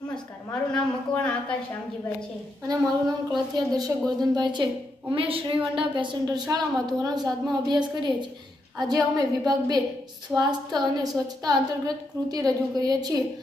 નમસ્કાર, મારું નામ મકવાણા આકાશ શ્યામજીભાઈ છે. અને મારું નામ કળથિયા દર્શક ગોરધનભાઈ છે. અમે શ્રીવંડા પેસેન્જર શાળામાં ધોરણ સાતમાં અભ્યાસ કરીએ છીએ. આજે અમે વિભાગ બે, સ્વાસ્થ્ય અને સ્વચ્છતા અંતર્ગત કૃતિ રજૂ કરીએ છીએ.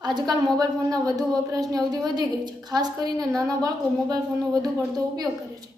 આજકાલ મોબાઈલ ફોનના વધુ વપરાશની અવધિ વધી ગઈ છે. ખાસ કરીને નાના બાળકો મોબાઈલ ફોનનો વધુ પડતો ઉપયોગ કરે છે.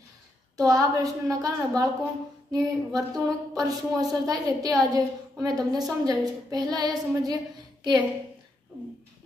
તો આ પ્રશ્નના કારણે બાળકોની વર્તણૂક પર શું અસર થાય છે તે આજે અમે તમને સમજાવીશું. પહેલાં એ સમજીએ કે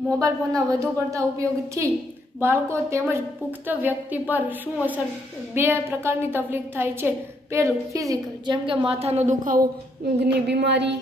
મોબાઈલ ફોનના વધુ પડતા ઉપયોગથી બાળકો તેમજ પુખ્ત વ્યક્તિ પર શું અસર? બે પ્રકારની તકલીફ થાય છે. પહેલું ફિઝિકલ જેમ કે માથાનો દુખાવો, ઊંઘની બીમારી,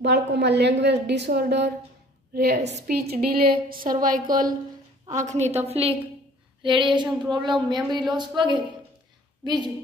બાળકોમાં language disorder speech delay cervical આંખની તકલીફ રેડિયેશન પ્રોબ્લેમ મેમરી લોસ વગેરે. બીજું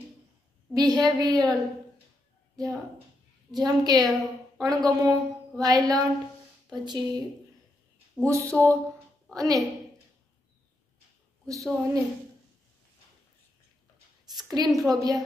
બિહેવિયરલ જેમ કે અણગમો વાયલન્ટ પછી ગુસ્સો અને ગુસ્સો અને સ્ક્રીન ફ્રોબિયા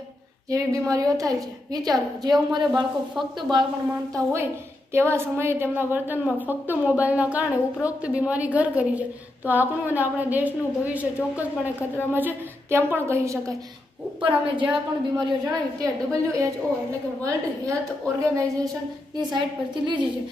જેવી બીમારીઓ થાય છે. વિચારો, જે ઉંમરે બાળકો ફક્ત બાળપણ માણતા હોય તેવા સમયે તેમના વર્તનમાં ફક્ત મોબાઈલના કારણે ઉપરોક્ત બીમારી ઘર કરી છે. તો આપણું અને આપણા દેશનું ભવિષ્ય ચોક્કસપણે ખતરામાં છે તેમ પણ કહી શકાય. ઉપર અમે જેવા પણ બીમારીઓ જણાવી તે ડબલ્યુ એચ ઓ એટલે કે વર્લ્ડ હેલ્થ ઓર્ગેનાઇઝેશનની સાઇટ પરથી લીધી છે.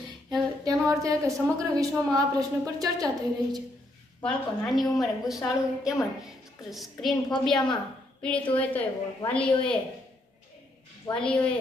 તેનો અર્થ એ કે સમગ્ર વિશ્વમાં આ પ્રશ્ન પર ચર્ચા થઈ રહી છે. બાળકો, નાની ઉંમરે ગુસ્સાળું તેમજ સ્ક્રીન ફોબિયામાં પીડિત હોય તો વાલીઓએ વાલીઓએ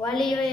વાલીઓએ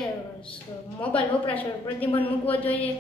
મોબાઈલ વપરાશ પર પ્રતિબંધ મૂકવો જોઈએ.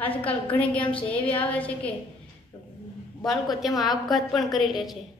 આજકાલ ઘણી ગેમ્સ એવી આવે છે કે બાળકો તેમાં આપઘાત પણ કરી લે છે.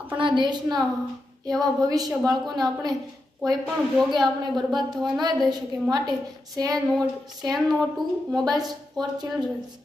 આપણા દેશના એવા ભવિષ્ય બાળકોને આપણે કોઈ પણ ભોગે આપણે બરબાદ થવા ન દઈ શકીએ માટે say no say no to mobiles for children's.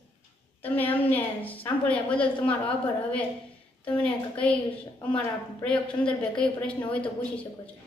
તમે અમને સાંભળ્યા બદલ તમારો આભાર. હવે તમને કઈ અમારા પ્રયોગ સંદર્ભે કઈ પ્રશ્ન હોય તો પૂછી શકો છો.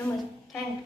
નમસ્તે. થેન્ક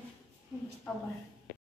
આભાર.